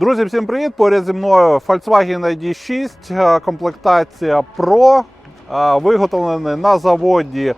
Друзі, всім привіт! Поряд зі мною Volkswagen ID6, е, комплектація Pro, е, виготовлений на заводі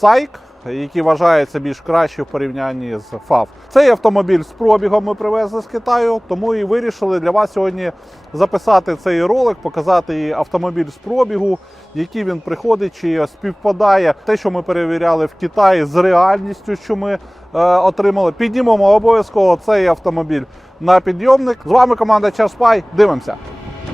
SAIC, який вважається більш кращий в порівнянні з FAV. Цей автомобіль з пробігом ми привезли з Китаю, тому і вирішили для вас сьогодні записати цей ролик, показати автомобіль з пробігу, який він приходить, чи співпадає те, що ми перевіряли в Китаї з реальністю, що ми е, отримали. Піднімемо обов'язково цей автомобіль на підйомник. З вами команда Чарспай. Дивимося.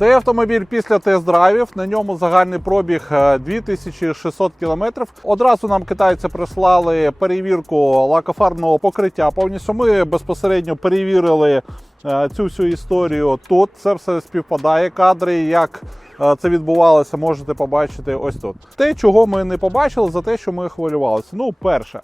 Цей автомобіль після тест-драйвів. На ньому загальний пробіг е, 2600 км. Одразу нам китайці прислали перевірку лакофарбного покриття. Повністю ми безпосередньо перевірили е, цю всю історію тут. Це все співпадає. Кадри, як е, це відбувалося, можете побачити ось тут. Те, чого ми не побачили, за те, що ми хвилювалися. Ну, перше.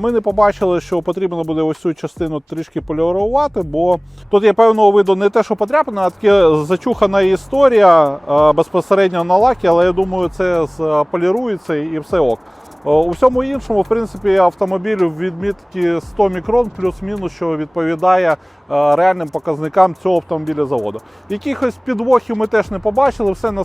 Ми не побачили, що потрібно буде ось цю частину трішки полірувати, бо тут є певного виду не те, що потрапено, а таке зачухана історія безпосередньо на лакі, але я думаю, це полірується і все ок. У всьому іншому, в принципі, автомобіль в відмітки 100 мікрон плюс-мінус, що відповідає реальним показникам цього автомобіля заводу. Якихось підвохів ми теж не побачили, все на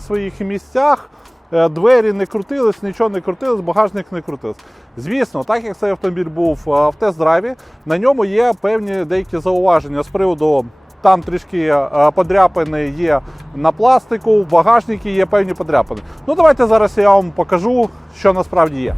своїх місцях. Е, Двері не крутились, нічого не крутилось, багажник не крутилось. Звісно, так як цей автомобіль був е, в тест-драйві, на ньому є певні деякі зауваження з приводу. Там трішки е, подряпини є на пластику, в багажнику є певні подряпини. Ну давайте зараз я вам покажу, що насправді є.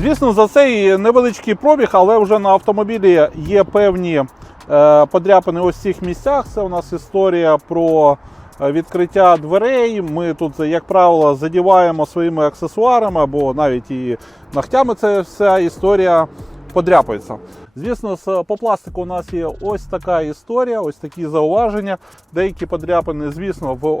Звісно, за цей невеличкий пробіг, але вже на автомобілі є певні е, подряпини ось в цих місцях. Це у нас історія про е, відкриття дверей. Ми тут, як правило, задіваємо своїми аксесуарами або навіть і ногтями. Це вся історія подряпається. Звісно, по пластику у нас є ось така історія, ось такі зауваження. Деякі подряпини, звісно, в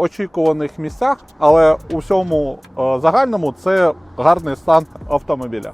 очікуваних місцях, але у всьому е, загальному це гарний стан автомобіля.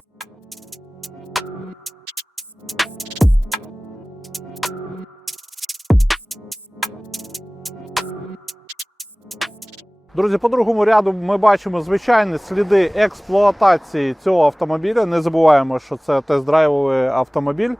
Друзі, по другому ряду ми бачимо звичайні сліди експлуатації цього автомобіля. Не забуваємо, що це тест-драйвовий автомобіль.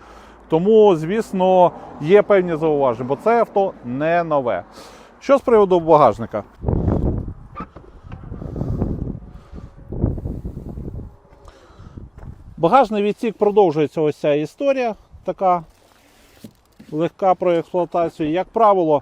Тому, звісно, є певні зауваження, бо це авто не нове. Що з приводу багажника? Багажний відсік продовжується ось ця історія, така легка про експлуатацію. Як правило,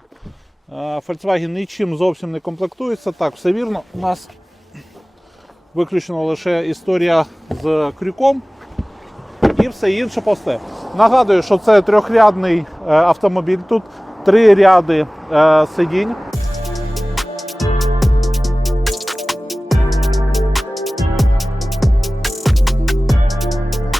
Volkswagen нічим зовсім не комплектується. Так, все вірно. У нас виключено лише історія з крюком і все інше посте. Нагадую, що це трьохрядний е, автомобіль. Тут три ряди е, сидінь.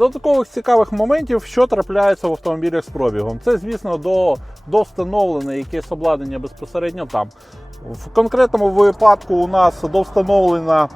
Додаткових цікавих моментів, що трапляється в автомобілях з пробігом. Це, звісно, до, до встановлення якесь обладнання безпосередньо там. В конкретному випадку у нас довстановлена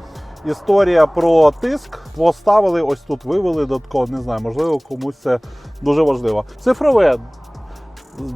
історія про тиск. Поставили ось тут, вивели додатково, не знаю, можливо, комусь це дуже важливо. Цифрове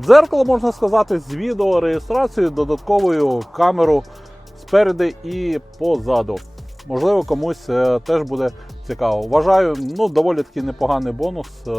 дзеркало, можна сказати, з відеореєстрацією, додатковою камерою спереди і позаду. Можливо, комусь е, теж буде цікаво. Вважаю, ну доволі таки непоганий бонус е,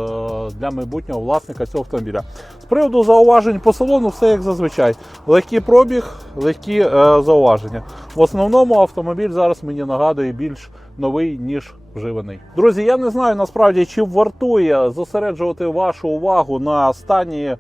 для майбутнього власника цього автомобіля. З приводу зауважень по салону, все як зазвичай. Легкий пробіг, легкі е, зауваження. В основному автомобіль зараз мені нагадує більш новий, ніж вживаний. Друзі, я не знаю насправді, чи вартує зосереджувати вашу увагу на стані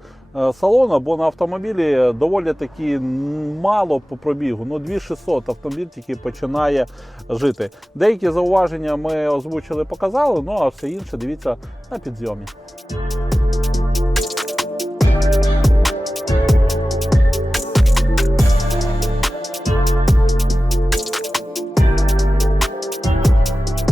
салону, бо на автомобілі доволі таки мало по пробігу. Ну 2600 автомобіль тільки починає жити. Деякі зауваження ми озвучили, показали, ну а все інше дивіться на підйомі.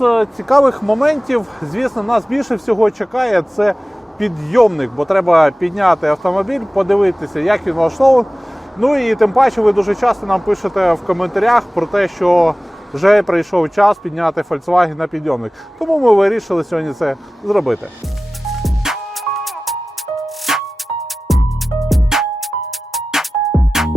Е, цікавих моментів, звісно, нас більше всього чекає це підйомник, бо треба підняти автомобіль, подивитися, як він влаштований. Ну і тим паче ви дуже часто нам пишете в коментарях про те, що вже прийшов час підняти Volkswagen на підйомник. Тому ми вирішили сьогодні це зробити.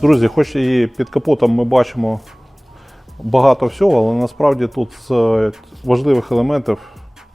Друзі, хоч і під капотом ми бачимо багато всього, але насправді тут з е, важливих елементів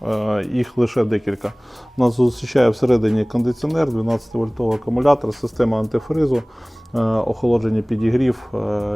е, їх лише декілька. Нас зустрічає всередині кондиціонер, 12-вольтовий акумулятор, система антифризу, е, охолодження підігрів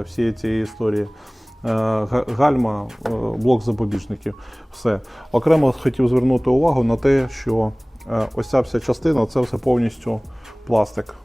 всієї цієї історії. Гальма, блок запобіжників. Все. Окремо хотів звернути увагу на те, що ось ця вся частина це все повністю пластик.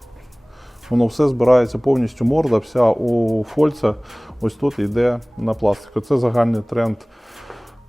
Воно все збирається повністю морда, вся у фольца ось тут йде на пластику. Це загальний тренд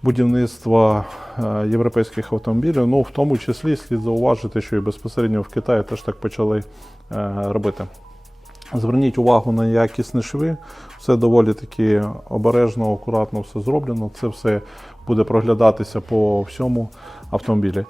будівництва е, європейських автомобілів. Ну, в тому числі слід зауважити, що і безпосередньо в Китаї теж так почали е, робити. Зверніть увагу на якісні шви, все доволі таки обережно, акуратно все зроблено. Це все буде проглядатися по всьому автомобілі.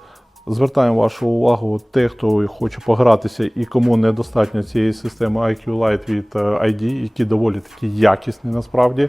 Звертаємо вашу увагу, те, хто хоче погратися і кому недостатньо цієї системи IQ Lite від е, ID, які доволі такі якісні насправді.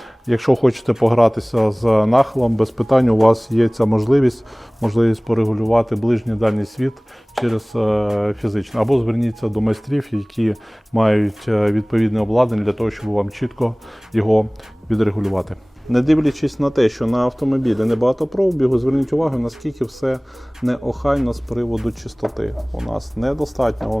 Якщо хочете погратися з нахилом, без питань у вас є ця можливість, можливість порегулювати ближній дальній світ через е, фізично. Або зверніться до майстрів, які мають е, відповідне обладнання для того, щоб вам чітко його відрегулювати. Не дивлячись на те, що на автомобілі небагато пробігу, зверніть увагу, наскільки все неохайно з приводу чистоти. У нас недостатньо у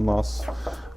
нас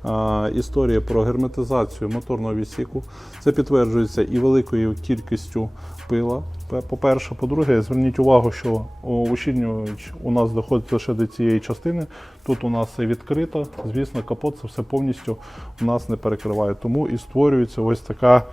а, історія про герметизацію моторного відсіку. Це підтверджується і великою кількістю пила. По-перше, по-друге, зверніть увагу, що ущільнювач у нас доходить лише до цієї частини. Тут у нас все відкрито. Звісно, капот це все повністю у нас не перекриває. Тому і створюється ось така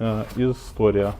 е, історія.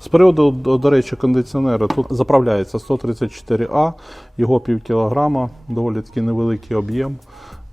З приводу, до, речі, кондиціонера тут заправляється 134А, його пів кілограма, доволі такий невеликий об'єм.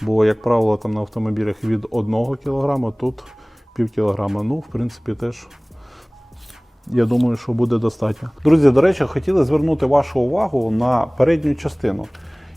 Бо, як правило, там на автомобілях від 1 кілограма, тут пів кілограма. Ну, в принципі, теж я думаю, що буде достатньо. Друзі, до речі, хотіли звернути вашу увагу на передню частину.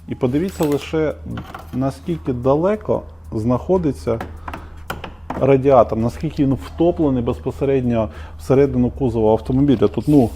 І подивіться лише, наскільки далеко знаходиться радіатор, наскільки він втоплений безпосередньо всередину кузова автомобіля. Тут ну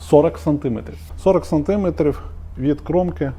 40 см. 40 см від кромки,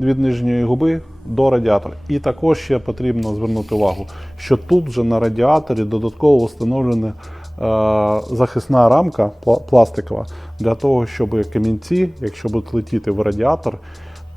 від нижньої губи до радіатора. І також ще потрібно звернути увагу, що тут вже на радіаторі додатково встановлена е, захисна рамка пластикова для того, щоб камінці, якщо будуть летіти в радіатор,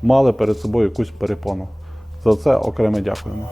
мали перед собою якусь перепону. За це окремо дякуємо.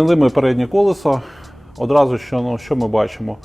Зняли ми переднє колесо. Одразу що, ну, що ми бачимо?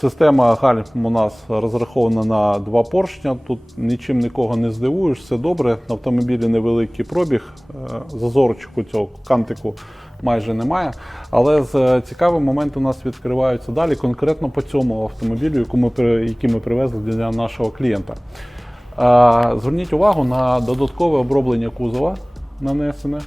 Система гальм у нас розрахована на два поршня. Тут нічим нікого не здивуєш, все добре. На автомобілі невеликий пробіг, е, зазорчику цього кантику майже немає. Але з е, цікавий момент у нас відкриваються далі конкретно по цьому автомобілю, яку ми, який ми привезли для нашого клієнта. Е, Зверніть увагу на додаткове оброблення кузова нанесене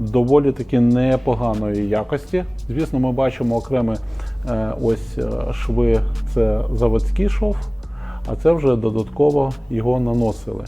доволі таки непоганої якості. Звісно, ми бачимо окремі е, ось е, шви, це заводський шов, а це вже додатково його наносили.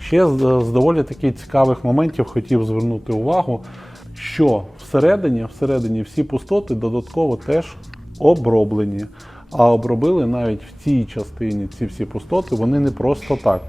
Ще з, з доволі таки цікавих моментів хотів звернути увагу, що всередині, всередині всі пустоти додатково теж оброблені. А обробили навіть в цій частині ці всі пустоти, вони не просто так.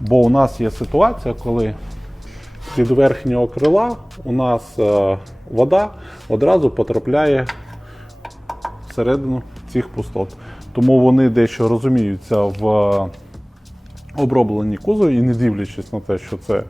Бо у нас є ситуація, коли під верхнього крила у нас е, вода одразу потрапляє всередину цих пустот. Тому вони дещо розуміються в е, обробленні кузові і не дивлячись на те, що це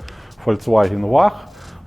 Volkswagen WAG,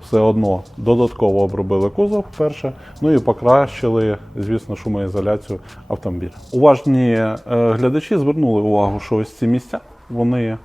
все одно додатково обробили кузов перше, ну і покращили, звісно, шумоізоляцію автомобіля. Уважні е, глядачі звернули увагу, що ось ці місця вони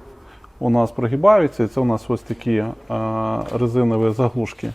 у нас прогибаються, і це у нас ось такі е, резинові заглушки.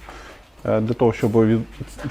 е, Для того, щоб від...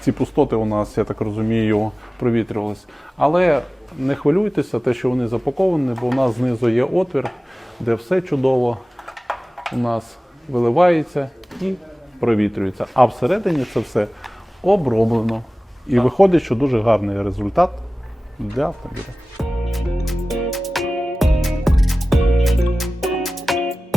ці пустоти у нас, я так розумію, провітрювалися. Але не хвилюйтеся, те, що вони запаковані, бо у нас знизу є отвір, де все чудово у нас виливається і провітрюється. А всередині це все оброблено. І виходить, що дуже гарний результат для автомобіля.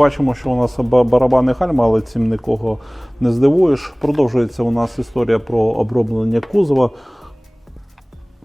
Бачимо, що у нас барабани гальма, але цим нікого не здивуєш. Продовжується у нас історія про оброблення кузова.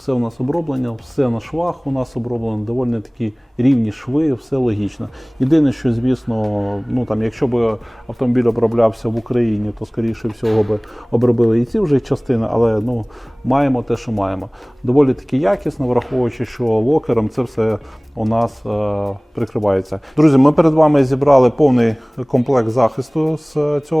Все у нас оброблення, все на швах у нас оброблено, доволі такі рівні шви, все логічно. Єдине, що, звісно, ну там, якщо б автомобіль оброблявся в Україні, то скоріше всього би обробили і ці вже частини, але ну, маємо те, що маємо. Доволі таки якісно, враховуючи, що локером це все у нас е, прикривається. Друзі, ми перед вами зібрали повний комплект захисту з цього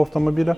автомобіля.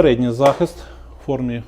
Передній захист в формі,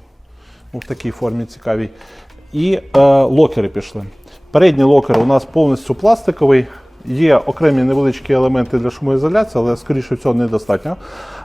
ну, в такій формі цікавій. І е, локери пішли. Передній локер у нас повністю пластиковий. Є окремі невеличкі елементи для шумоізоляції, але скоріше всього недостатньо.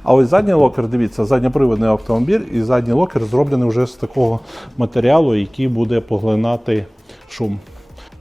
А ось задній локер, дивіться, задньоприводний автомобіль, і задній локер зроблений вже з такого матеріалу, який буде поглинати шум.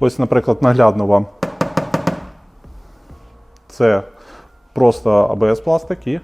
Ось, наприклад, наглядно вам. Це просто АБС пластик і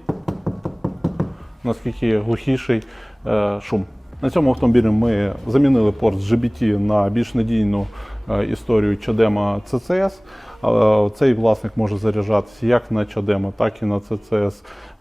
наскільки глухіший е, шум. На цьому автомобілі ми замінили порт з GBT на більш надійну е, історію Чадема CCS. Цей власник може заряджатися як на Чадема, так і на CCS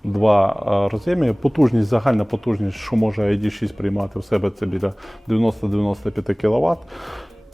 2 роз'ємі. Потужність, загальна потужність, що може ID6 приймати в себе, це біля 90-95 кВт.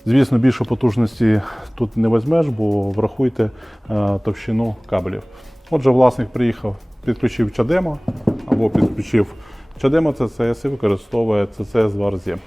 Звісно, більше потужності тут не візьмеш, бо врахуйте е, товщину кабелів. Отже, власник приїхав, підключив чадемо або підключив чадемо CCS і використовує CCS 2 RZM.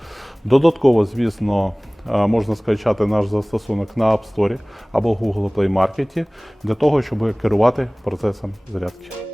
Додатково, звісно, е, можна скачати наш застосунок на App Store або Google Play Market для того, щоб керувати процесом зарядки.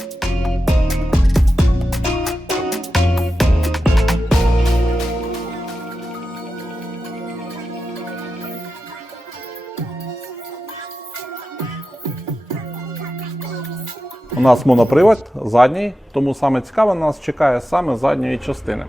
У нас монопривод задній, тому саме цікаве нас чекає саме задньої частини.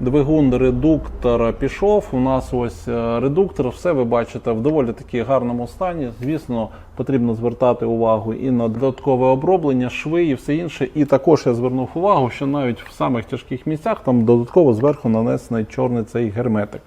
Двигун, редуктор пішов. У нас ось е, редуктор, все ви бачите в доволі таки гарному стані. Звісно, потрібно звертати увагу і на додаткове оброблення, шви і все інше. І також я звернув увагу, що навіть в самих тяжких місцях там додатково зверху нанесений чорний цей герметик.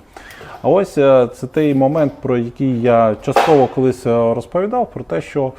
А ось е, це той момент, про який я частково колись е, розповідав, про те, що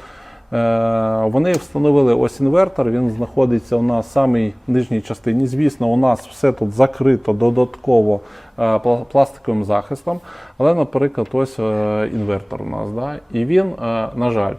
Вони встановили ось інвертор, він знаходиться у нас в самій нижній частині. Звісно, у нас все тут закрито додатково е, пластиковим захистом. Але, наприклад, ось е, інвертор у нас. Да? І він, е, на жаль,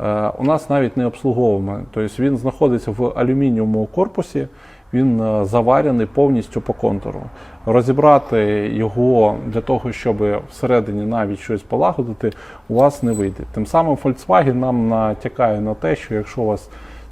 е, у нас навіть не обслуговуваний. Тобто він знаходиться в алюмінієвому корпусі, він е, заварений повністю по контуру. Розібрати його для того, щоб всередині навіть щось полагодити, у вас не вийде. Тим самим Volkswagen нам натякає на те, що якщо у вас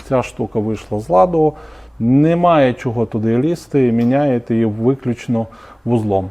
ця штука вийшла з ладу, немає чого туди лізти, міняєте її виключно вузлом.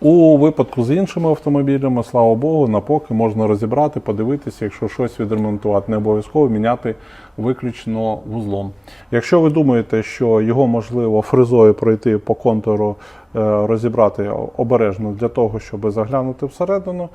У випадку з іншими автомобілями, слава Богу, на поки можна розібрати, подивитися, якщо щось відремонтувати, не обов'язково міняти виключно вузлом. Якщо ви думаєте, що його можливо фрезою пройти по контуру, е, розібрати обережно для того, щоб заглянути всередину,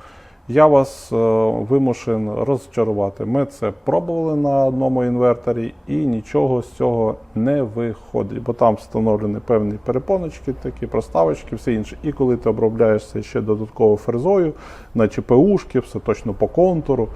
я вас е, вимушен розчарувати. Ми це пробували на одному інверторі і нічого з цього не виходить, бо там встановлені певні перепоночки, такі проставочки, все інше. І коли ти обробляєшся ще додатково фрезою, на ЧПУшки, все точно по контуру.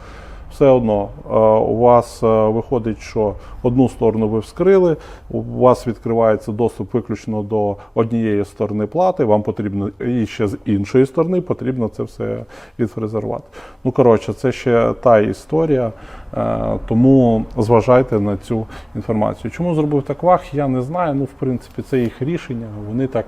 Все одно е, у вас е, виходить, що одну сторону ви вскрили, у вас відкривається доступ виключно до однієї сторони плати. Вам потрібно і ще з іншої сторони потрібно це все відфрезерувати. Ну коротше, це ще та історія, е, тому зважайте на цю інформацію. Чому зробив так вах, я не знаю. Ну, в принципі, це їх рішення. Вони так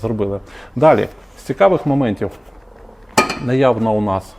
зробили. Далі з цікавих моментів наявно у нас.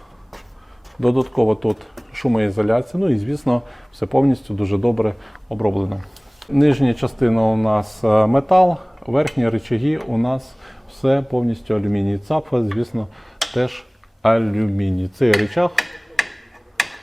Додатково тут шумоізоляція. Ну і звісно, все повністю дуже добре оброблено. Нижня частина у нас е, метал, верхні речаги у нас все повністю алюміній. Цапфа, звісно, теж алюміній. Цей речах,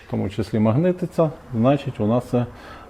в тому числі магнититься, значить у нас це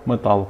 метал.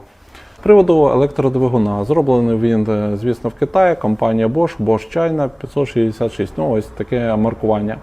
З приводу електродвигуна. Зроблений він, е, звісно, в Китаї, компанія Bosch, Bosch China 566. Ну, ось таке маркування.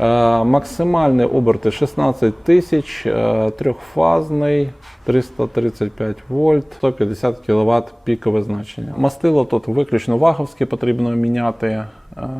Е, Максимальні оберти 16 тисяч, е, трьохфазний, 335 вольт, 150 кВт пікове значення. Мастило тут виключно ваговське потрібно міняти. Е,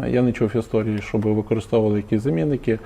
Я не чув історії, щоб використовували якісь замінники.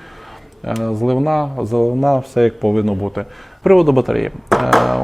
Е, Зливна, заливна, все як повинно бути. Приводу батареї. Е,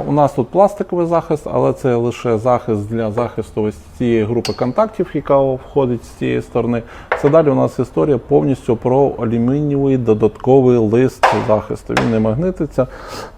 У нас тут пластиковий захист, але це лише захист для захисту ось цієї групи контактів, яка входить з цієї сторони. Це далі у нас історія повністю про алюмінієвий додатковий лист захисту. Він не магнититься.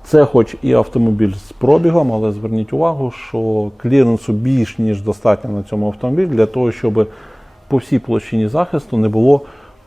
Це хоч і автомобіль з пробігом, але зверніть увагу, що кліренсу більш ніж достатньо на цьому автомобілі для того, щоб по всій площині захисту не було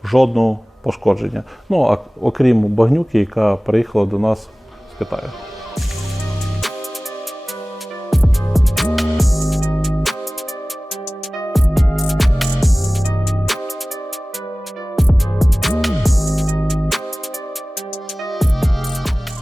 жодного пошкодження. Ну, а окрім багнюки, яка приїхала до нас з Китаю.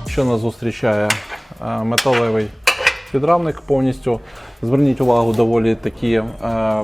Що нас зустрічає Е, металевий підрамник повністю. Зверніть увагу, доволі такі. е,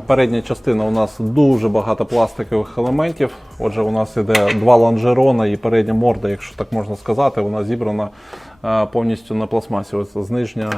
Передня частина у нас дуже багато пластикових елементів. Отже, у нас іде два лонжерона і передня морда, якщо так можна сказати, вона зібрана е, повністю на пластмасі. Ось з нижня,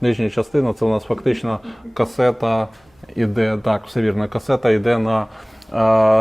нижня частина це у нас фактично касета іде, так, все вірно, касета йде на е,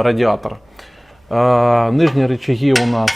радіатор. Нижні речаги у нас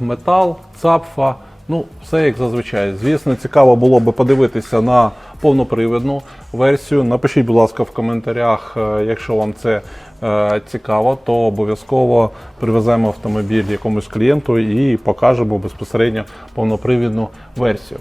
метал, цапфа. Ну, все як зазвичай. Звісно, цікаво було би подивитися на повнопривідну версію. Напишіть, будь ласка, в коментарях, е, якщо вам це е, цікаво, то обов'язково привеземо автомобіль якомусь клієнту і покажемо безпосередньо повнопривідну версію.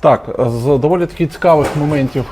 Так, з доволі таки цікавих моментів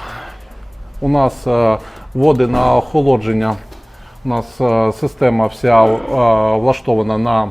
у нас е, води на охолодження. У нас система вся влаштована на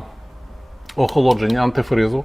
охолодження антифризу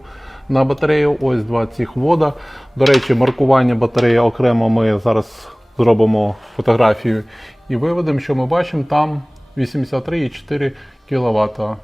на батарею. Ось два цих вода. До речі, маркування батареї окремо ми зараз зробимо фотографію і виведемо, що ми бачимо там 83,4 кВт.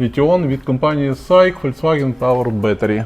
Літіон від компанії SAIC Volkswagen Power Battery.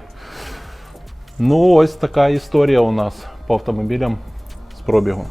Ну, ось така історія у нас по автомобілям з пробігу.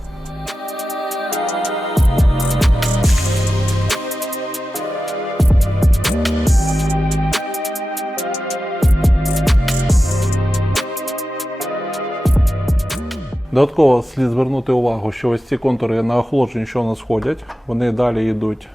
Додатково слід звернути увагу, що ось ці контури на охолодженні, що у нас ходять, вони далі йдуть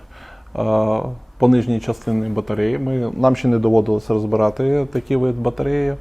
по нижній частині батареї. Ми, нам ще не доводилося розбирати такий вид батареї.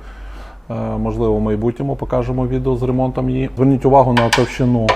Можливо, в майбутньому покажемо відео з ремонтом її. Зверніть увагу на товщину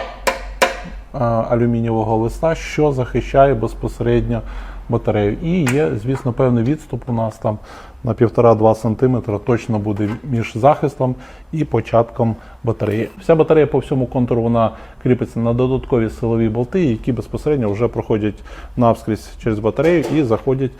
алюмінієвого листа, що захищає безпосередньо батарею. І є, звісно, певний відступ у нас там на 1,5-2 см точно буде між захистом і початком батареї. Вся батарея по всьому контуру вона кріпиться на додаткові силові болти, які безпосередньо вже проходять навскрізь через батарею і заходять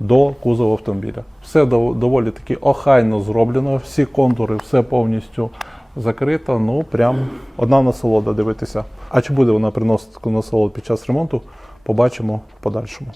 до кузова автомобіля. Все доволі таки охайно зроблено, всі контури, все повністю закрита, ну прям одна насолода дивитися. А чи буде вона приносити насолоду під час ремонту, побачимо в подальшому.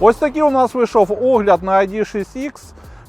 Ось такий у нас вийшов огляд на ID6X,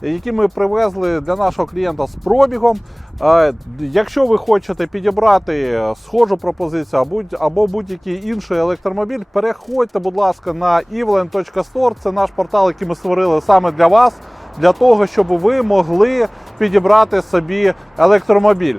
який ми привезли для нашого клієнта з пробігом. Е, Якщо ви хочете підібрати схожу пропозицію або або будь-який інший електромобіль, переходьте, будь ласка, на evelyn.store. Це наш портал, який ми створили саме для вас, для того, щоб ви могли підібрати собі електромобіль.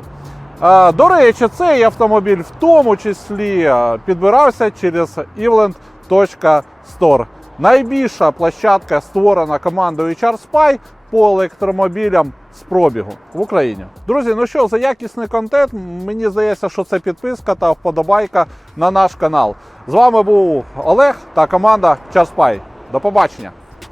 Е, До речі, цей автомобіль в тому числі е, підбирався через eveland.store. Найбільша площадка створена командою HR Spy по електромобілям з пробігу в Україні. Друзі, ну що, за якісний контент, мені здається, що це підписка та вподобайка на наш канал. З вами був Олег та команда Часпай. До побачення!